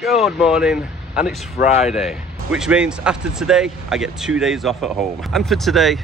Good morning, and it's Friday, which means after today, I get two days off at home. And for today,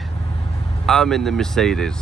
I'm in the Mercedes,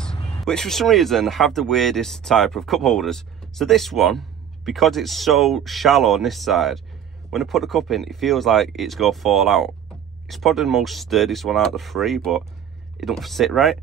which for some reason have the weirdest type of cup holders. So this one, because it's so shallow on this side, when I put the cup in, it feels like it's gonna fall out. It's probably the most sturdiest one out of the three, but it don't sit right.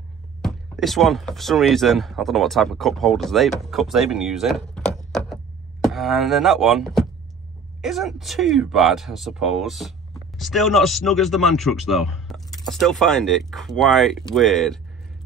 This one, for some reason, I don't know what type of cup holders they cups they've been using. And then that one isn't too bad, I suppose. Still not as snug as the MAN trucks though. I still find it quite weird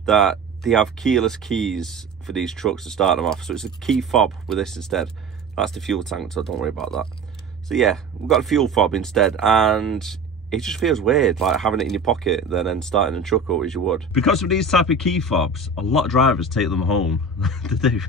that they have keyless keys for these trucks to start them off. So it's a key fob with this instead. That's the fuel tank, so don't worry about that. So yeah, we've got a fuel fob instead and it just feels weird like having it in your pocket then then starting a truck up as you would. Because of these type of key fobs, a lot of drivers take them home. they do.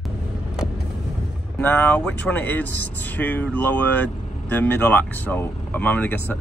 Now, which one it is to lower the middle axle? I'm having to guess that,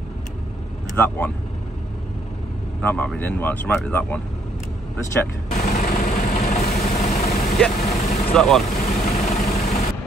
that one. That might be the end one, so it might be that one. Let's check. Yep, it's that one.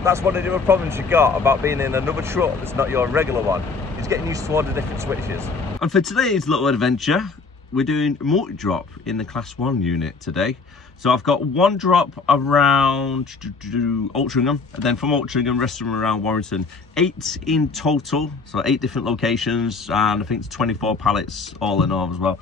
That's one of the other problems you got about being in another truck that's not your regular one. It's getting used to all the different switches. And for today's little adventure, we're doing multi-drop in the class one unit today. So I've got one drop around Altrincham, and then from Altrincham, rest of them around Warrington. Eight in total, so eight different locations, and I think it's 24 pallets all in all as well.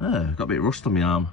Oh, got a bit of rust on my arm.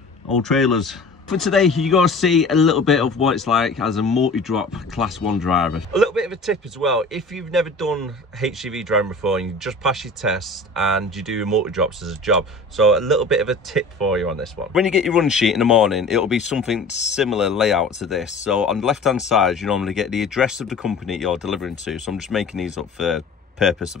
Old trailers. For today, you're going to see a little bit of what it's like as a multi-drop class one driver. A little bit of a tip as well, if you've never done HGV driving before and you just pass your test and you do multi-drops as a job, so a little bit of a tip for you on this one. When you get your run sheet in the morning, it'll be something similar layout to this. So on the left-hand side, you normally get the address of the company you're delivering to. So I'm just making these up for purpose of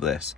this.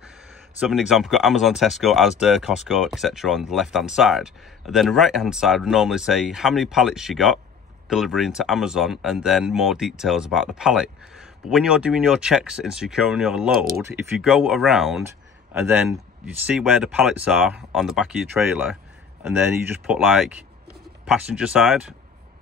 So for an example, got Amazon, Tesco, Asda, Costco, etc. on the left-hand side. And then the right-hand side would normally say how many pallets you got delivering to Amazon and then more details about the pallet. But when you're doing your checks and securing your load, if you go around and then you see where the pallets are on the back of your trailer, and then you just put like passenger side,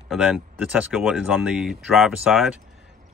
and then the Tesco one is on the driver side.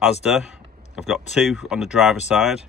Asda, I've got two on the driver side,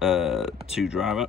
uh, two driver.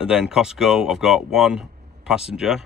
And then Costco, I've got one passenger,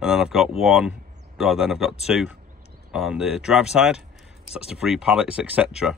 and then I've got one, or then I've got two on the driver side. So that's the three pallets, etc.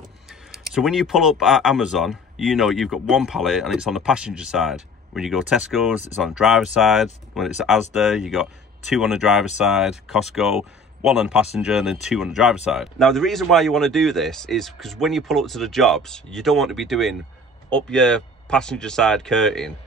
So when you pull up at Amazon, you know you've got one pallet and it's on the passenger side. When you go Tesco's, it's on the driver side. When it's at Asda, you got two on the driver side. Costco, one on passenger and then two on the driver side. Now, the reason why you want to do this is because when you pull up to the jobs, you don't want to be doing up your passenger side curtain,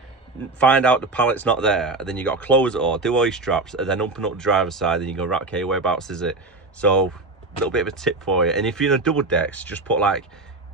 find out the pallet's not there, and then you got to close it all, do all your straps, and then open up the driver's side, and you go, right, okay, whereabouts is it? So, a little bit of a tip for you. And if you're in a double decks, just put like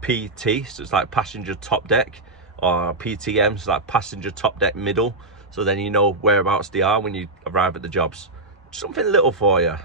PT, so it's like passenger top deck, or PTM, so like passenger top deck middle, so then you know whereabouts they are when you arrive at the jobs. Something little for you.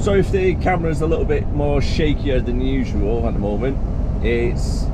So if the camera's a little bit more shakier than usual at the moment, it's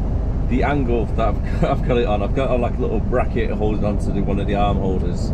the angle that I've, I've got it on, I've got a, like a little bracket holding onto the, one of the arm holders.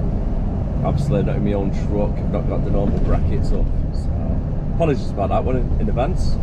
Obviously not in my own truck, I've not got the normal brackets up. So apologies about that one in, in advance.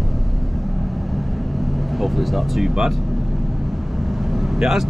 Hopefully it's not too bad. It, has,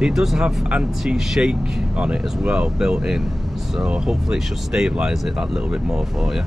it does have anti-shake on it as well, built in. So hopefully it should stabilise it that little bit more for you.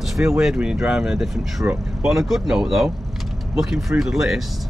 Just feel weird when you're driving a different truck. But on a good note though, looking through the list,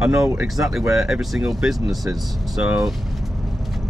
I know exactly where every single business is. So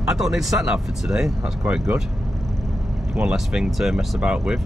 I don't need sat nav for today. That's quite good. One less thing to mess about with.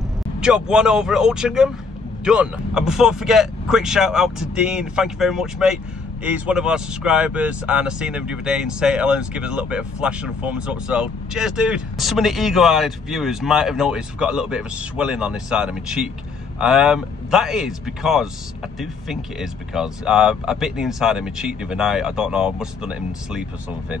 Job one over at Altrincham, done. And before I forget, quick shout out to Dean. Thank you very much, mate. He's one of our subscribers and I seen him the other day in St. Helens give us a little bit of flash and thumbs up. So cheers, dude. Some of the eagle-eyed viewers might have noticed I've got a little bit of a swelling on this side of my cheek. Um, that is because, I do think it is because, uh, I bit the inside of my cheek the other night. I don't know, I must have done it in sleep or something.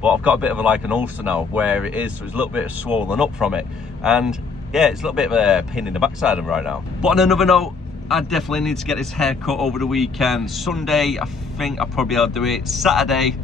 But I've got a bit of a, like an ulcer now where it is, so it's a little bit swollen up from it. And yeah, it's a little bit of a pain in the backside of right now. But on another note, I definitely need to get this hair cut over the weekend. Sunday, I think I'll probably I'll do it. Saturday,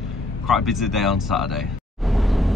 quite a busy day on Saturday.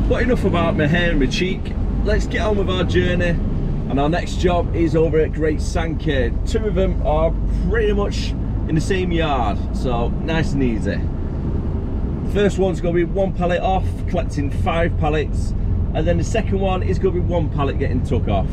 But enough about my hair and my cheek. Let's get on with our journey and our next job is over at Great Sankey. Two of them are pretty much in the same yard, so nice and easy. First one's to be one pallet off, collecting five pallets, and then the second one is to be one pallet getting took off.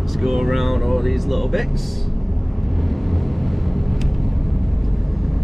Let's go around all these little bits.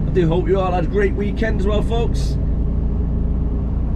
I do hope you all had a great weekend as well, folks.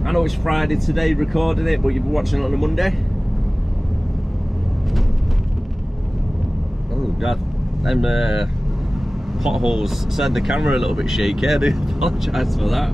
I know it's Friday today recording it, but you'll be watching it on a Monday. Oh God, them uh, potholes send the camera a little bit shaky. I do apologise for that.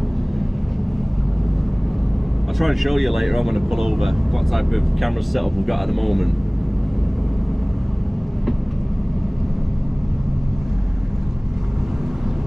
I'll try and show you later on when I pull over what type of camera setup we've got at the moment.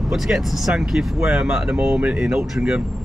But to get to Sankey where I'm at at the moment in Altrincham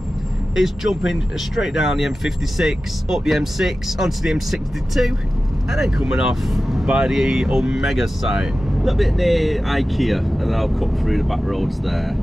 is jumping straight down the M56, up the M6, onto the M62 and then coming off by the Omega site. A little bit near Ikea and then I'll cut through the back roads there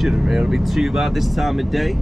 shouldn't really be too bad this time of day.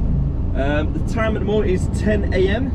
Um, the time at the moment is 10 a.m.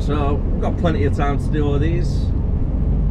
So we've got plenty of time to do all these.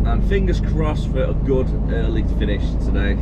And fingers crossed for a good early finish today.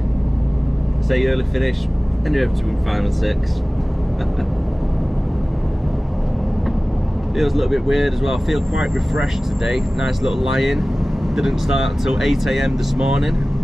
Say early finish, anywhere between five and six. Feels a little bit weird as well. I feel quite refreshed today. Nice little lie-in. Didn't start until 8 a.m. this morning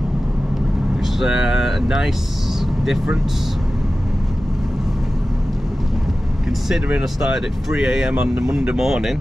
which is uh, a nice difference considering I started at 3 a.m. on the Monday morning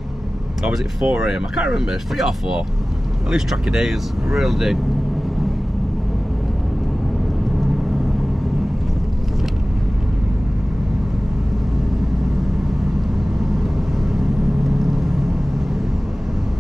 or was it 4 a.m. I can't remember, 3 or 4 I lose track of days, I really do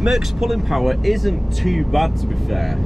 Merc's pulling power isn't too bad to be fair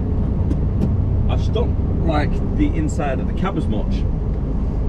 I just don't like the inside of the cab as much.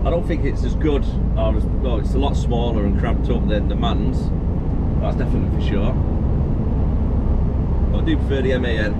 I don't think it's as good, or as, well, it's a lot smaller and cramped up than the Man's. That's definitely for sure. But I do prefer the MAN.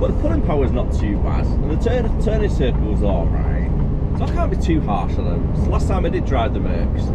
But the pulling power is not too bad, and the turn, turning circle is alright. So I can't be too harsh on them. Last time I did drive the Mercs,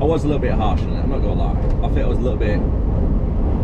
I was a little bit harsh on it, I'm not gonna lie. I think I was a little bit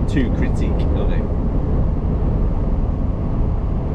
too critique of it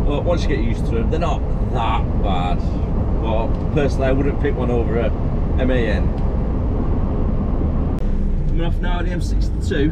but once you get used to them, they're not that bad. But personally, I wouldn't pick one over a MAN. Coming off now at the M62.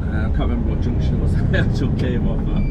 Uh, I can't remember what junction it was I actually came off at.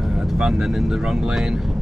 Uh, van then in the wrong lane.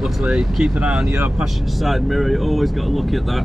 Luckily, keep an eye on your passenger side mirror, you always got to look at that.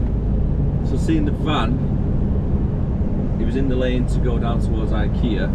So seeing the van, he was in the lane to go down towards Ikea,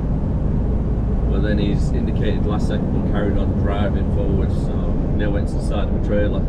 but then he's indicated last second and carried on driving forward, so near went to the side of the trailer.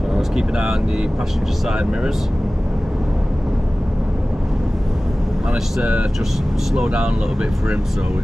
So I was keeping an eye on the passenger side mirrors. Managed to just slow down a little bit for him so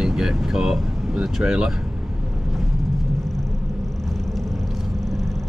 didn't get caught with a trailer.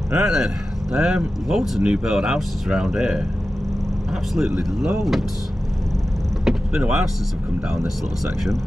Right then, there loads of new build houses around here. Absolutely loads. It's been a while since I've come down this little section.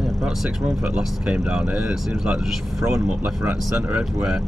Yeah, about six months at last came down here. It seems like they're just throwing them up left, right and centre everywhere.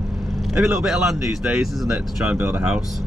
Maybe a little bit of land these days, isn't it, to try and build a house.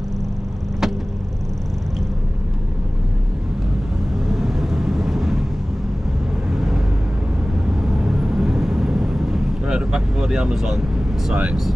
Of the Amazon sites.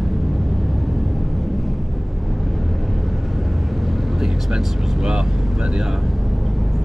I think expensive as well. I bet they are.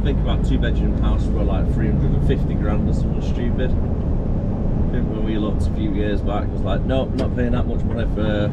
Think about two bedroom house for like 350 grand or something stupid. I think when we looked a few years back, it was like, no, nope, not paying that much money for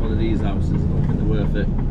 one of these houses. I don't think they're worth it.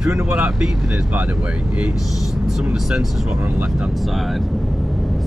If you wonder what that beeping is, by the way, it's some of the sensors what on the left hand side.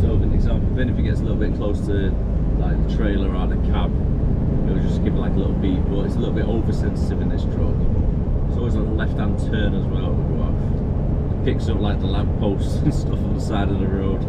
So, for example, if anything gets a little bit close to like the trailer or the cab, it'll just give it like a little beep, but it's a little bit oversensitive in this truck. It's always on the left hand turn as well, off. picks up like the lampposts and stuff on the side of the road.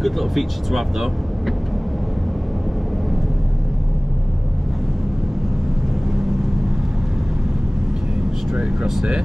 Good little feature to have though. Okay, straight across here.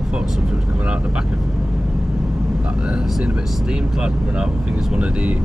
I thought something was coming out the back of that there. I've seen a bit of steam cloud coming out. I think it's one of the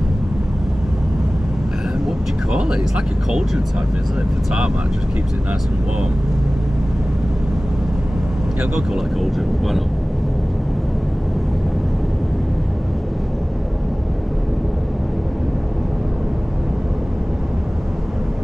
um, what would you call it? It's like a cauldron type, isn't it? For tarmac, just keeps it nice and warm. Yeah, I'll go call it a cauldron. Why not?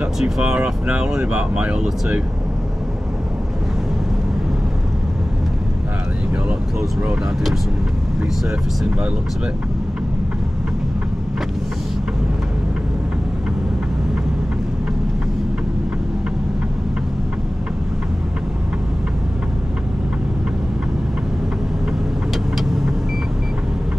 Not too far off now, only about a mile or two. Ah, there you go. Look, close the road now, do some resurfacing by the looks of it.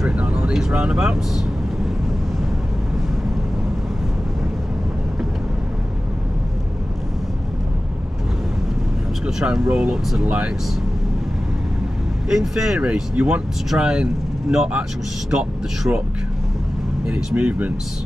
straight down all these roundabouts. I'm just going to try and roll up to the lights. In theory, you want to try and not actually stop the truck in its movements.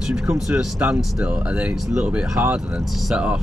So if you come to a standstill and then it's a little bit harder then to set off.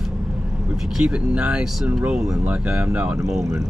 If you keep it nice and rolling like I am now at the moment,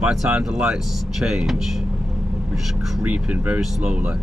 by the time the lights change, we're just creeping very slowly.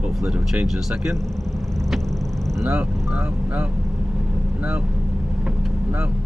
Hopefully it'll change in a second. No, no, no, no, no.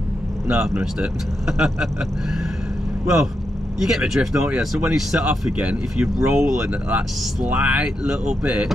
No, I've missed it. well, you get the drift, don't you? So when you set off again, if you're rolling at that slight little bit,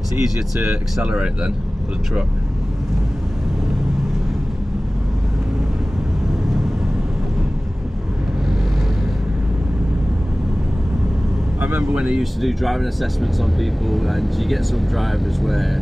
it's easier to accelerate then for the truck. I remember when I used to do driving assessments on people and you get some drivers where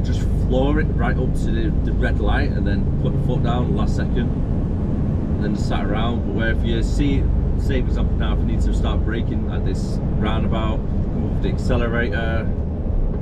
just floor it right up to the, the red light and then put the foot down last second and then sat around. But where if you see, say for example now if you need to start braking at this roundabout, come off the accelerator,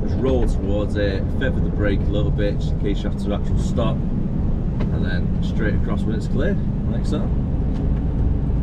just roll towards it, feather the brake a little bit in case you have to actually stop and then straight across when it's clear, like so.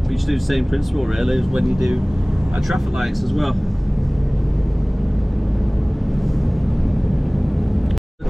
But you just do the same principle really as when you do at traffic lights as well.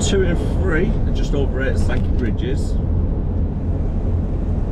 Two and three are just over it Sankey Bridges.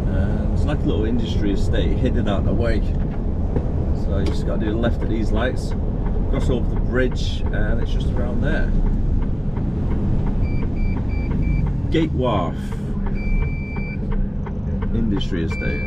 And it's like a little industry estate hidden out the way. So you just got to do the left at these lights, cross over the bridge, and it's just around there. Gatewarth Industry Estate.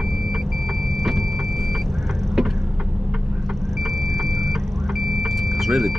It's really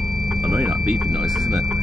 annoying that beeping noise, isn't it?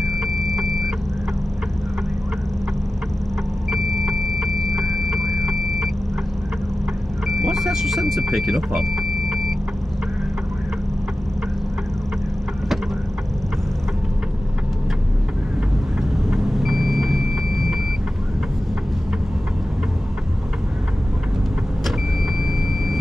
What's the actual sensor picking up on?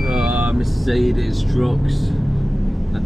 Ah, Mercedes trucks.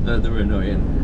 They're annoying.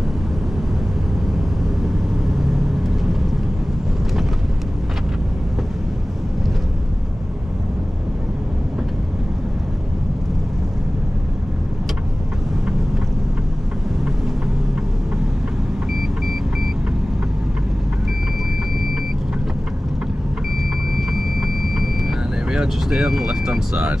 the left hand side.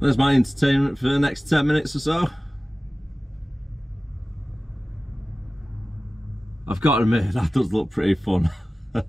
There's my entertainment for the next 10 minutes or so. I've got to admit, that does look pretty fun.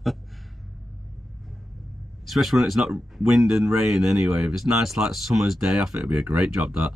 Especially when it's not wind and rain anyway. If it's nice like summer's day, I think it'd be a great job that.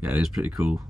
Yeah, it is pretty cool.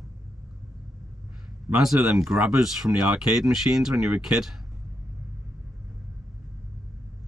Reminds me of them grabbers from the arcade machines when you were a kid.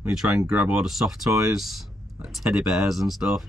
When you try and grab all the soft toys, like teddy bears and stuff.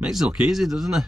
Makes it look easy, doesn't it?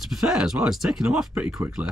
To be fair as well, it's taking them off pretty quickly.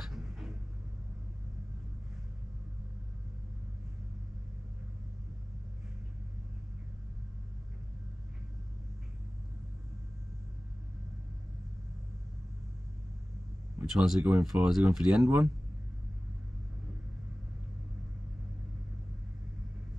Which one's he going for? Is he going for the end one?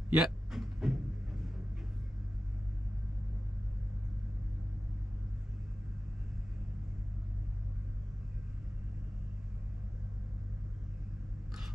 Yeah.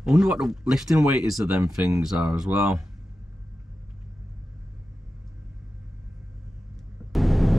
I wonder what the lifting weight is of them things are as well.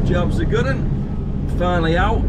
Jobs are good and finally out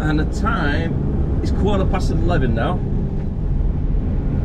and the time is quarter past 11 now.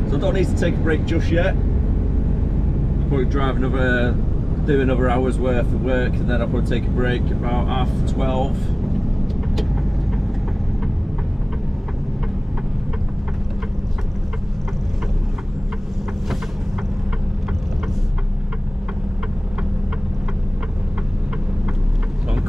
So I don't need to take a break just yet. I'll probably drive another, do another hour's worth of work and then I'll probably take a break about half 12.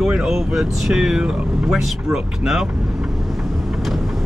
Going over to Westbrook now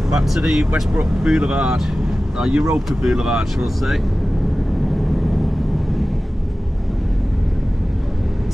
back to the Westbrook Boulevard, or Europa Boulevard, shall I say.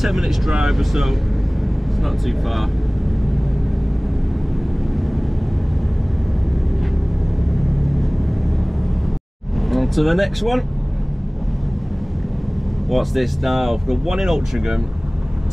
10 minutes drive or so, it's not too far. On to the next one. What's this now? The one in Altrincham,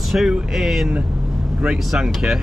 two in Great Sankey,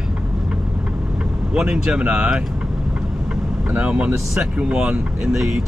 one in Gemini, and now I'm on the second one in the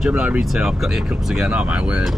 Gemini retail. I've got hiccups again, oh my word.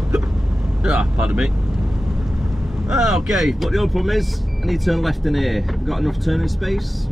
ah, pardon me. Ah, okay, what the old problem is, I need to turn left in here. I've got enough turning space.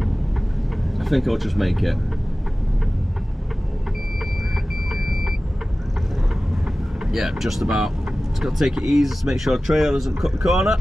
I think I'll just make it. Yeah, just about. Just got to take it easy make sure the trail doesn't cut the corner.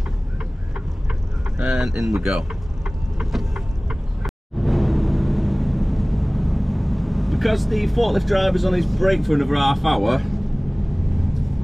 And in we go. Because the forklift driver's on his break for another half hour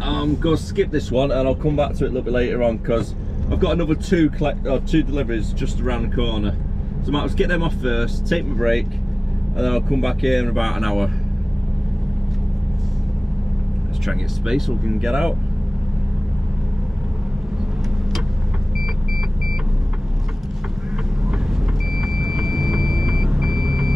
I'm going to skip this one and I'll come back to it a little bit later on because I've got another two collect or two deliveries just around the corner. So I might just get them off first take my break and then I'll come back here in about an hour. Let's try and get space so we can get out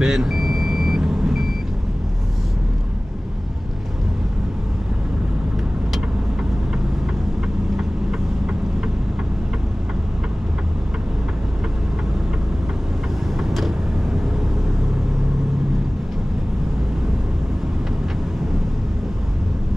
beeping.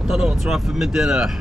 I don't know have for my dinner.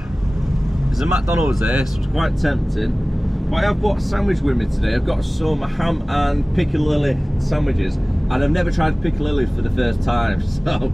There's a McDonald's there, so it's quite tempting. But I have bought a sandwich with me today. I've got some ham and piccalilli sandwiches and I've never tried piccalilli for the first time so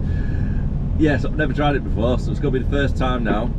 yes I've never tried it before so it's gonna be the first time now.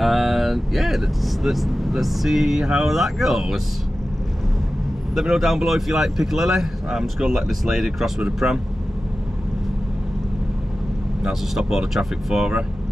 And yeah let's let's let's see how that goes. Let me know down below if you like piccalilli I'm just gonna let this lady cross with a pram. That's to stop all the traffic for her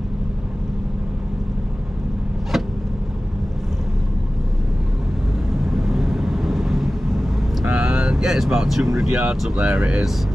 yeah, it's about 200 yards up there it is.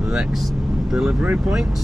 The next delivery point.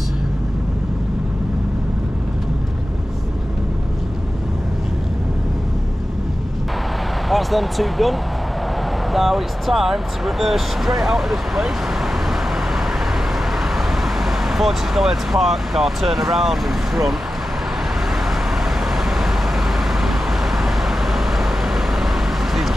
That's them two done. Now it's time to reverse straight out of this place. Unfortunately, there's nowhere to park or turn around in front.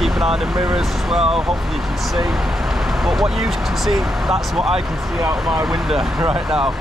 Keep an eye on the mirrors as well hopefully you can see but what you can see, that's what I can see out of my window right now.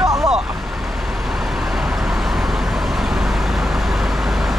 not a lot.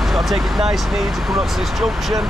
Just got to take it nice and easy coming up to this junction.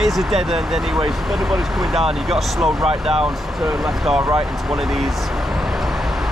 It is a dead end anyway, so if anybody's coming down, you've got to slow right down, to turn left or right into one of these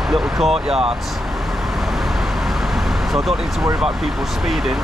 little courtyards. So I don't need to worry about people speeding.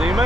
Mate.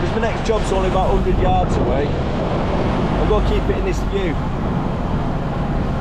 Because my next job's only about 100 yards away. I've got to keep it in this view.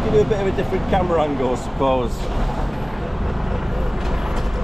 Give you a bit of a different camera angle, I suppose.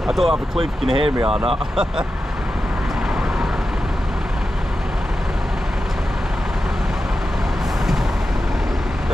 I don't have a clue if you can hear me or not.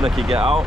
then I can get out.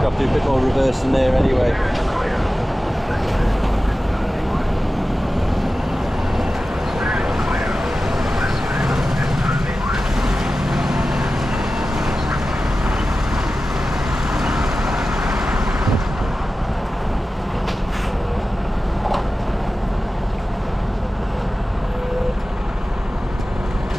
Got to do a bit more reversing there anyway.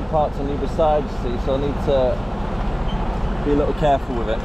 A parked on either side, you see, so I need to be a little careful with it.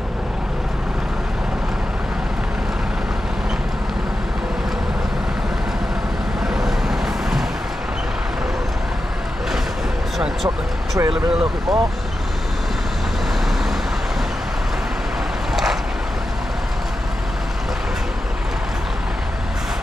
Let's try and tuck the trailer in a little bit more.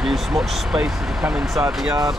Use as much space as you can inside the yard.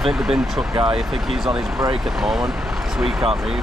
I think the bin truck guy, I think he's on his break at the moment, so he can't move.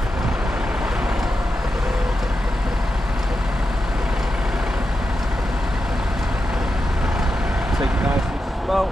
Take it nice and slow.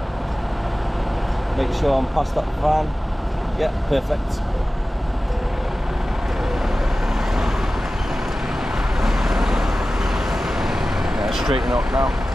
Make sure I'm past that van. Yeah, perfect. Yeah, straighten up now.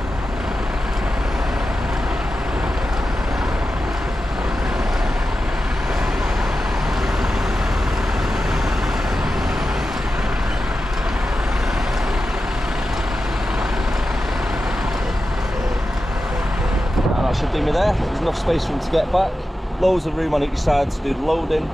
Do me there. There's enough space for him to get back. Loads of room on each side to do the loading.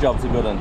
Job's a good one.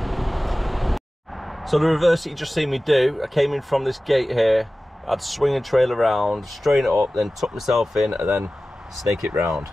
So the reverse that you just seen me do, I came in from this gate here, I'd swing the trailer around, straighten it up, then tuck myself in and then snake it round.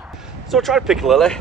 So I tried piccalilli,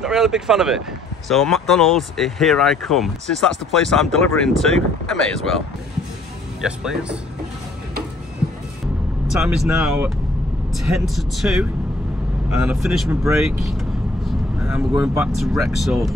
not really a big fan of it. So McDonald's, eh, here I come. Since that's the place I'm delivering to, I may as well. Yes please. Time is now 10 to 2 and I finished my break and we're going back to Rexall.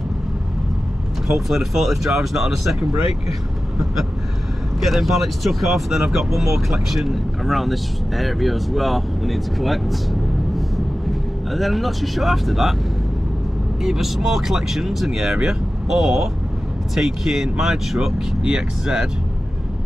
Hopefully the forklift driver's not on a second break. get them pallets took off. Then I've got one more collection around this area as well we need to collect. And then I'm not too sure after that. Either small collections in the area or taking my truck, EXZ,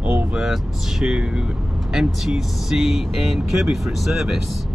over to MTC in Kirkby for its service.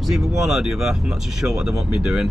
It's either one or the other. I'm not too sure what they want me doing.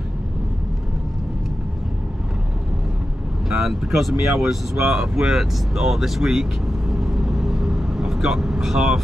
And because of my hours as well, I've worked all this week. I've got half,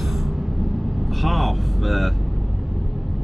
half uh,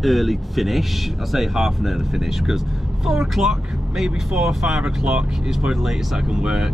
early finish. I say half an early finish because four o'clock, maybe four or five o'clock is probably the latest I can work.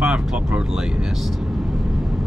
Five o'clock probably the latest.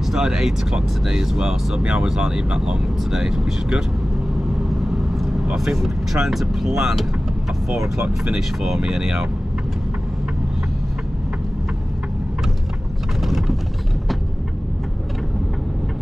Started at eight o'clock today as well, so my hours aren't even that long today, which is good. I think we're trying to plan a four o'clock finish for me anyhow.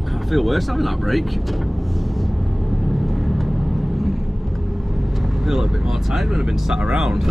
I feel worse having that break. feel a little bit more tired when I've been sat around.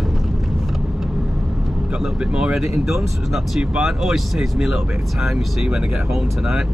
Got a little bit more editing done, so it's not too bad. Always saves me a little bit of time, you see, when I get home tonight.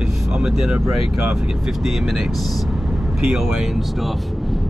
If I'm a dinner break or if I get 15 minutes POA and stuff,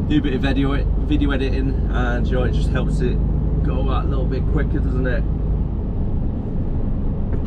do a bit of video, video editing and you know, it just helps it go that little bit quicker, doesn't it?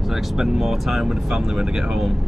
So I spend more time with the family when I get home.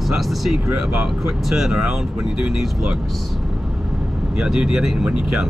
So that's the secret about a quick turnaround when you're doing these vlogs. Yeah, do the editing when you can.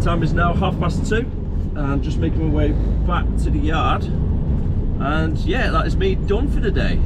Time is now half past two and just making my way back to the yard. And yeah, that is me done for the day.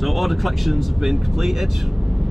So all the collections have been completed,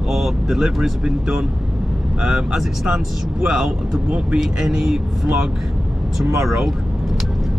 all deliveries have been done. Um, as it stands as well, there won't be any vlog tomorrow,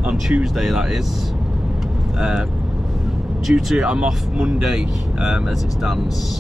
on Tuesday that is. Uh, due to I'm off Monday um, as it stands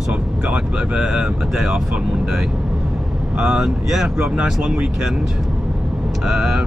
so I've got like a bit of a, um, a day off on Monday and yeah we have got a nice long weekend uh,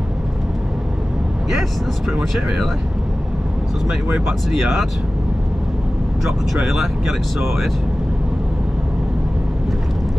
yes that's pretty much it really so let's make our way back to the yard drop the trailer get it sorted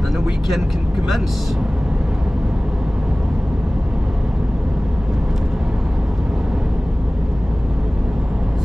and the weekend can commence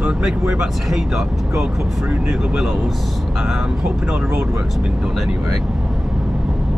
So I'm making my way back to Haydock to go cut through Newton-le-Willows. I'm hoping all the roadworks been done anyway.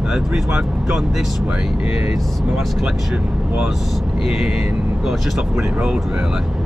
Uh, the reason why I've gone this way is my last collection was in, well it's just off Winnet Road really.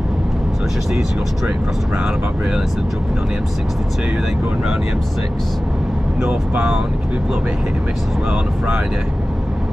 So it's just easy to go straight across the roundabout really instead of jumping on the M62 then going around the M6 northbound. It can be a little bit hit and miss as well on a Friday.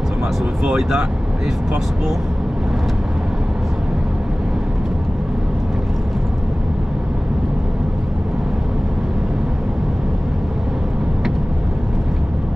So I might as well avoid that if possible.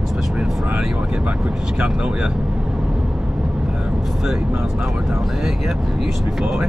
Especially on Friday, you want to get back quick as you can, don't you? Um, 30 miles an hour down here, yep, it used to be 40.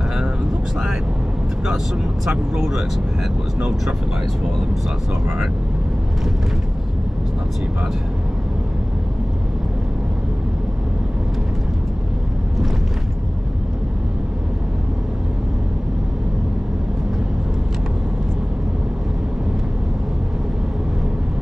Um, looks like they've got some type of roadworks ahead, but there's no traffic lights for them, so that's alright. It's not too bad.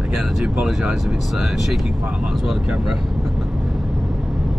Again, I do apologise if it's uh, shaking quite a lot as well, the camera.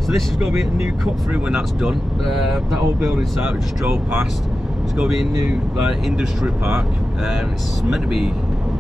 So this is going to be a new cut through when that's done. Uh, that old building site we just drove past, it's going to be a new like, industry park. Um, it's meant to be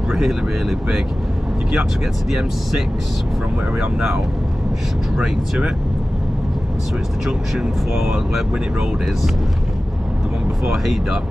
really, really big. You can actually get to the M6 from where we are now, straight to it. So it's the junction for where Winnet Road is, the one before Haydock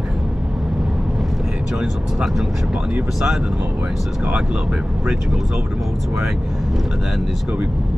it joins up to that junction but on the other side of the motorway so it's got like a little bit of bridge that goes over the motorway and then there's going to be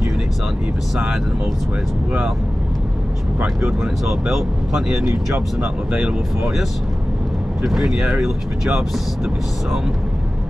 units on either side of the motorway as well. Will be quite good when it's all built. Plenty of new jobs and that available for you. So if you're in the area looking for jobs there'll be some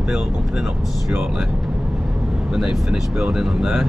built opening up shortly when they've finished building on there.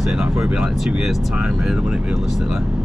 So that'll probably be like two years time really wouldn't it realistically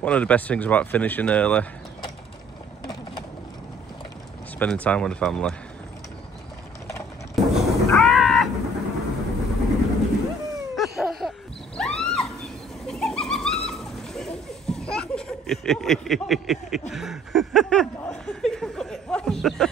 One of the best things about finishing early, spending time with the family. oh,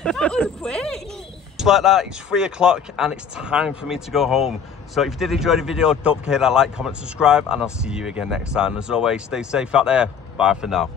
like that, it's three o'clock and it's time for me to go home. So if you did enjoy the video, don't forget to like, comment, subscribe, and I'll see you again next time. As always, stay safe out there. Bye for now.